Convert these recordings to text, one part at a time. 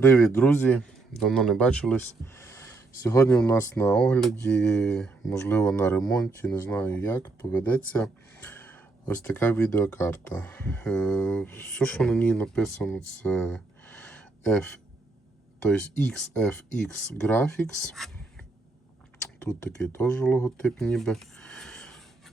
Привіт, друзі! Давно не бачились. Сьогодні у нас на огляді, можливо, на ремонті, не знаю як, поведеться ось така відеокарта. Е, Все, що на ній написано, це F, тобто XFX Graphics. Тут такий теж логотип ніби.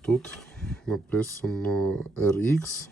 Тут написано RX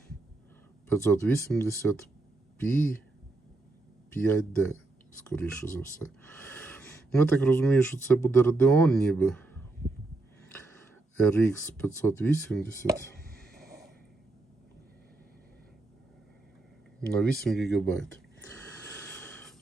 580 P 5D, скоріше за все. Ну, Я так розумію, що це буде Radeon ніби. RX 580 на 8 ГБ.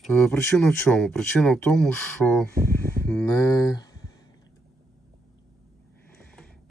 Е, Причина в чому? Причина в тому, що не,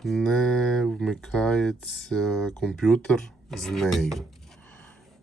не вмикається комп'ютер з нею,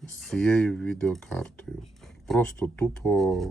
з цією відеокартою просто тупо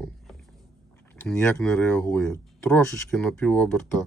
ніяк не реагує. Трошечки на півоберта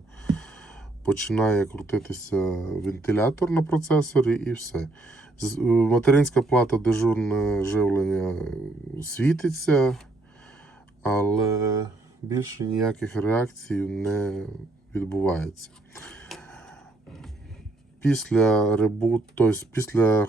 починає крутитися вентилятор на процесорі і все. Е, Материнська плата дежурне живлення світиться, але більше ніяких реакцій не відбувається. Після ребут, тобто після е,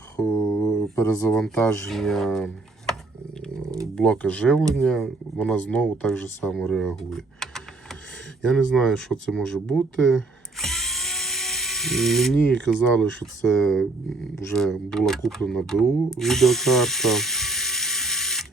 перезавантаження блока живлення, вона знову так же само реагує. Я не знаю, що це може бути. Мені казали, що це вже була куплена БУ відеокарта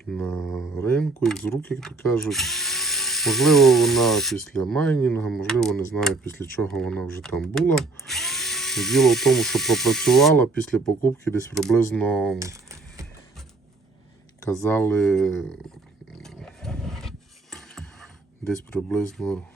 на ринку, і з рук, як то кажуть. Можливо, вона після майнінгу, можливо, не знаю після чого вона вже там була. Діло в тому, що пропрацювала після покупки десь приблизно казали десь приблизно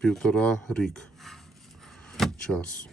півтора рік часу.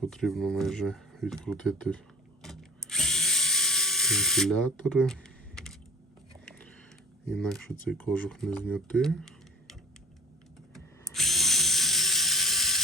Потрібно майже відкрутити вентилятори. Інакше цей кожух не зняти.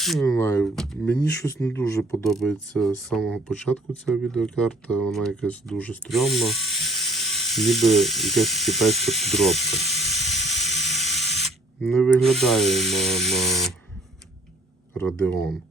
Не знаю, мені щось не дуже подобається з самого початку ця відеокарта. Вона якась дуже стрьомна, ніби якась китайська підробка. Не виглядає на, на Radeon.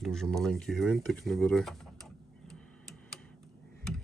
Дуже маленький гвинтик не бере.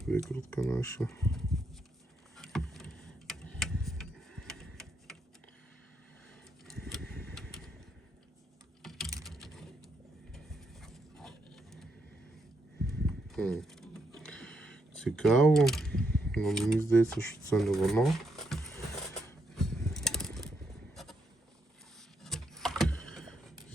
Викрутка наша. Цікаво. Ну, мені здається, що це не воно.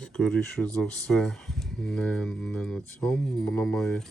Скоріше за все, не, не на цьому. Вона має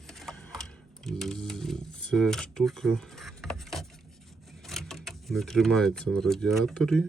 ця штука не тримається на радіаторі.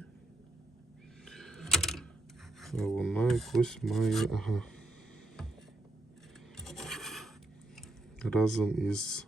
А вона якось має. Ага. разом із.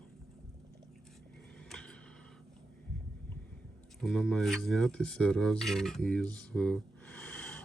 Вона має знятися разом із е,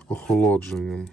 охолодженням.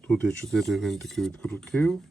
Тут я 4 гвинтики відкрутив,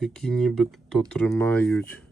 які нібито тримають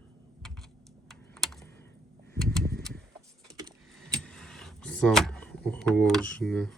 сам охолодження,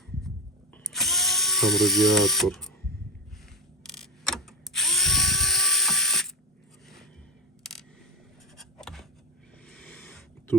сам радіатор.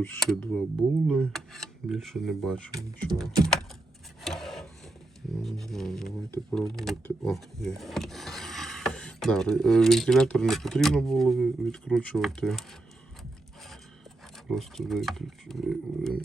Тут ще два були, більше не бачу нічого. Ну, Не давайте пробувати. О, є. Да, е, вентилятор не потрібно було відкручувати. Просто виключ... ви- ви-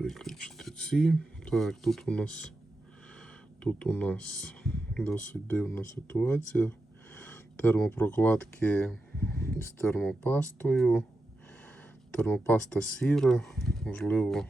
виключити ці. Так, тут у нас тут у нас досить дивна ситуація. Термопрокладки з термопастою. Термопаста сіра, можливо,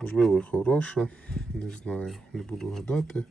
можливо, хороша. Не знаю, не буду гадати.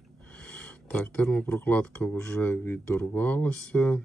Так, термопрокладка вже відорвалася.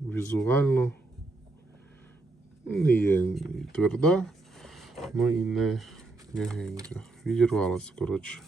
візуально не є тверда, ну і не м'ягенька. Відірвалася, коротше.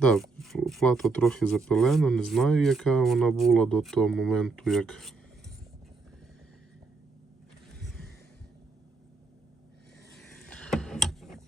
Так, да, плата трохи запилена, не знаю, яка вона була до того моменту, як.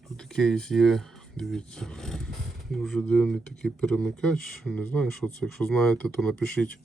Тут якийсь є, дивіться, дуже дивний такий перемикач. Не знаю, що це. Якщо знаєте, то напишіть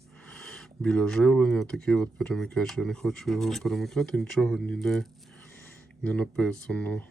біля живлення такий от перемикач. Я не хочу його перемикати, нічого ніде не написано.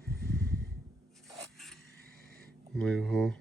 На його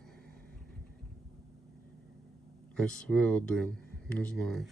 СВ1. Не знаю.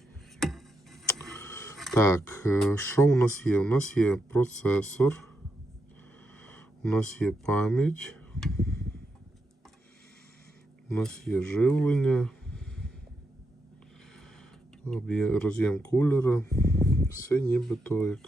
Так, е, що у нас є? У нас є процесор. У нас є пам'ять. У нас є живлення. Роз'єм кулера. Все нібито як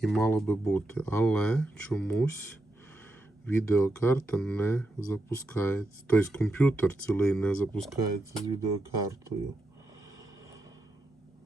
і мало би бути. Але чомусь відеокарта не запускається. Тобто комп'ютер цілий не запускається з відеокартою.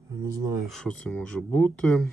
Не знаю, що це може бути.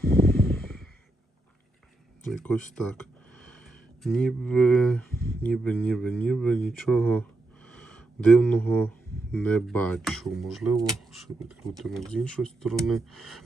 Якось так. Ніби, ніби, ніби, ніби нічого дивного не бачу. Можливо, ще відкрутимо з іншої сторони.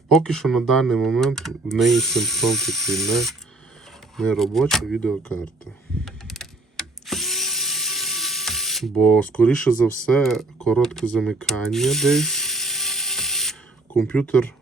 Поки що на даний момент в неї симптом такий не, не робоча відеокарта. Бо, скоріше за все, коротке замикання десь. Комп'ютер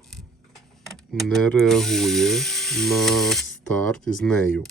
не реагує на старт з нею.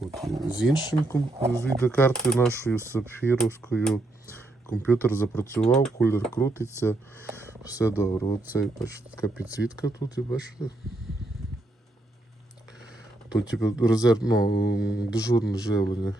От, з іншим з відеокартою нашою сапфіровською комп'ютер запрацював, кулер крутиться, все добре. Оце, бачите, така підсвітка тут, і бачите. Тут, типу, резерв, ну, дежурне живлення.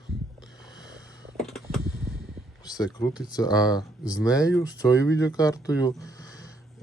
Все крутиться. А з нею, з цією відеокартою,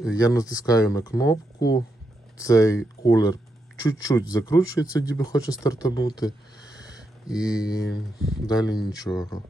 я натискаю на кнопку, цей кулер чуть-чуть закручується, ніби хоче стартанути. І далі нічого.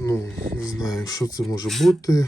Ну, не знаю, що це може бути.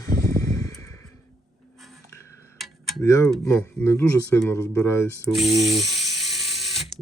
Я ну, не дуже сильно розбираюся у,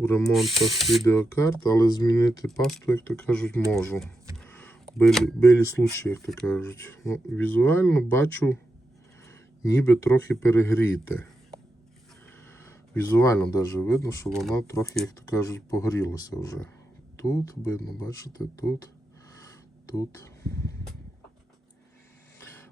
у ремонтах відеокарт, але змінити пасту, як то кажуть, можу. Билі, билі случаї, як то кажуть. Ну, візуально бачу, ніби трохи перегріте. Візуально навіть видно, що вона трохи, як то кажуть, погрілася вже. Тут видно, бачите, тут, тут.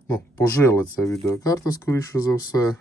Ну, пожила ця відеокарта, скоріше за все.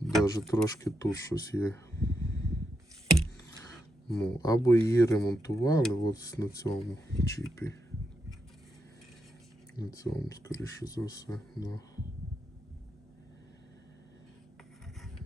Даже трошки тут щось є. Ну, або її ремонтували от на цьому чіпі. На цьому, скоріше за все, да.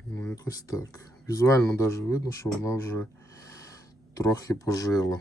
Ну, якось так. Візуально навіть видно, що вона вже трохи пожила.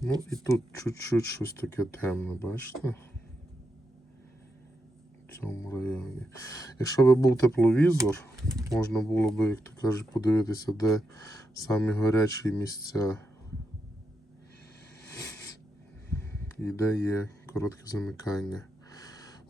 Ну і тут чуть-чуть щось таке темне, бачите? В цьому районі. Якщо би був тепловізор, можна було би, як то кажуть, подивитися, де самі гарячі місця. І де є коротке замикання.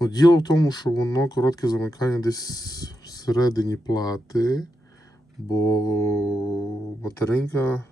Ну, діло в тому, що воно коротке замикання десь всередині плати, бо материнка,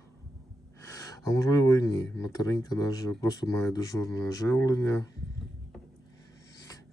а можливо і ні. Материнка навіть просто має дежурне живлення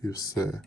і все.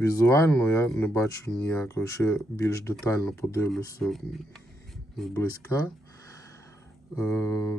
Візуально я не бачу ніякого. Ще більш детально подивлюся зблизька. Е,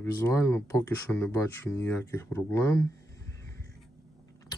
Візуально поки що не бачу ніяких проблем.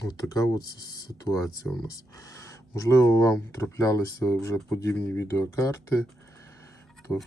От така от ситуація у нас. Можливо, вам траплялися вже подібні відеокарти то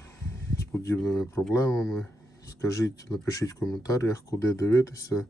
з подібними проблемами. Скажіть, напишіть в коментарях, куди дивитися.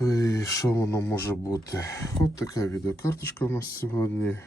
І що воно може бути. От така відеокарточка у нас сьогодні.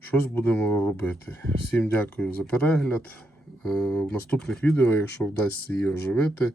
Щось будемо робити. Всім дякую за перегляд. Е, В наступних відео, якщо вдасться її оживити,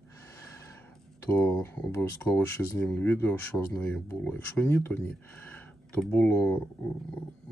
то обов'язково ще знімлю відео, що з нею було. Якщо ні, то ні. То було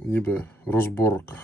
ніби розборка.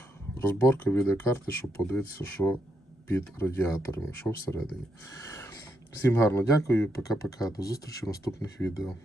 Розборка відеокарти, щоб подивитися, що під радіаторами, що всередині. Всім гарно дякую, пока-пока. До зустрічі в наступних відео.